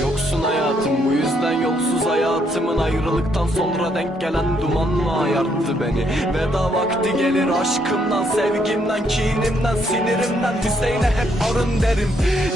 Yoksun hayatım bu yüzden yoksuz hayatımın ayrılıktan sonra denk gelen dumanla ayarttı beni. Veda vakti gelir aşkımdan sevgimden kinimden sinirimden Hüseyin'e hep arın derim.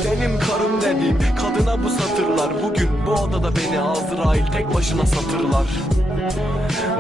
Benim karım dediğim kadına bu satırlar. Bugün bu odada beni Azrail tek başına satırlar.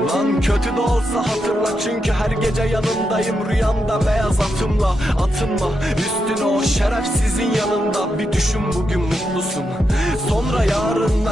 Lan kötü de olsa hatırla çünkü her gece yanındayım. Rüyamda beyaz atımla atınma. Üstüne o şerefsizin yanında. Bir düşün bugün mutlusun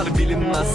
yarınlar bilinmez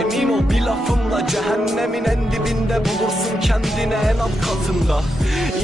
Emin ol bir lafımla Cehennemin en dibinde bulursun kendini en alt katında.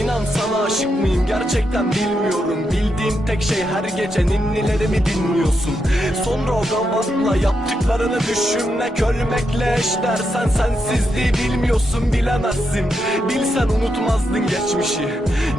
İnan sana aşık mıyım? Gerçekten bilmiyorum. Bildiğim tek şey her gece ninnilerimi dinliyorsun. Sonra o gavatla yaptıklarını düşünmek ölmekle eşdersen sensizliği bilmiyorsun bilemezsin. Bilsen unutmazdın geçmişi.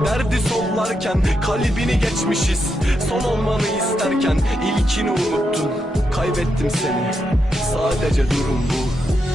Derdi sollarken kalbini geçmişiz. Son olmanı isterken ilkini unuttun Kaybettim seni. Sadece durum bu.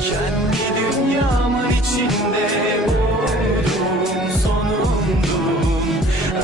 Kendi dünyamın içinde buldum sonundum.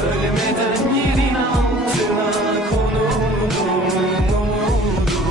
Ölmeden yerin altına konundum umudum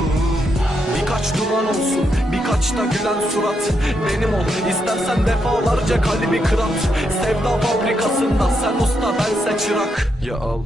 Birkaç duman olsun, birkaç da gülen surat. Benim ol, istersen defalarca kalbi kırat. Sevda fabrikasında sen usta bense çırak. Ya al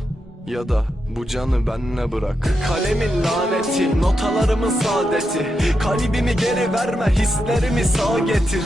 ya da bu canı benle bırak. Kalemin laneti, notalarımın saadeti. Kalbimi geri verme, hislerimi sağ getir.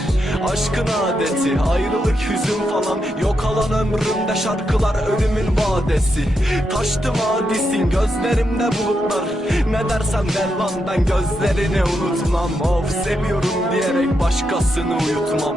Aşkın adeti, ayrılık hüzün falan. Yok alan ömrümde şarkılar ölümün vadesi. Taştı vadisin gözlerimde bulutlar. Ne dersen der lan ben gözlerini unutmam. Of seviyorum diyerek başkasını uyutmam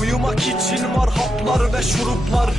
Uyumak için var haplar ve şuruplar.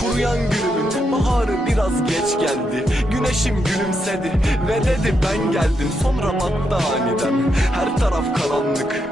Kuruyan gülümün baharı biraz geç geldi. Güneşim gülümsedi ve dedi ben geldim. Sonra battı aniden her taraf karanlık.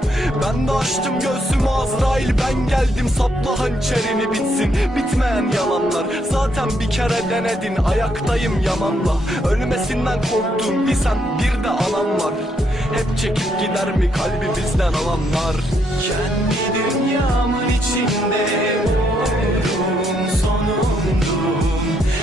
Ben de açtım göğsümü Azrail ben geldim. Sapla hançerini bitsin bitmeyen yalanlar. Zaten bir kere denedin ayaktayım yamanla. Ölmesinden korktuğum bir bir de anam var hep çekip gider mi kalbimizden alanlar? Kendi dünyamın içinde Oldum sonundum.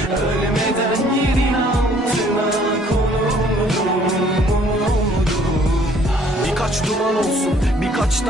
Ölmeden yerin altına konumdum Umudum. Birkaç duman olsun birkaç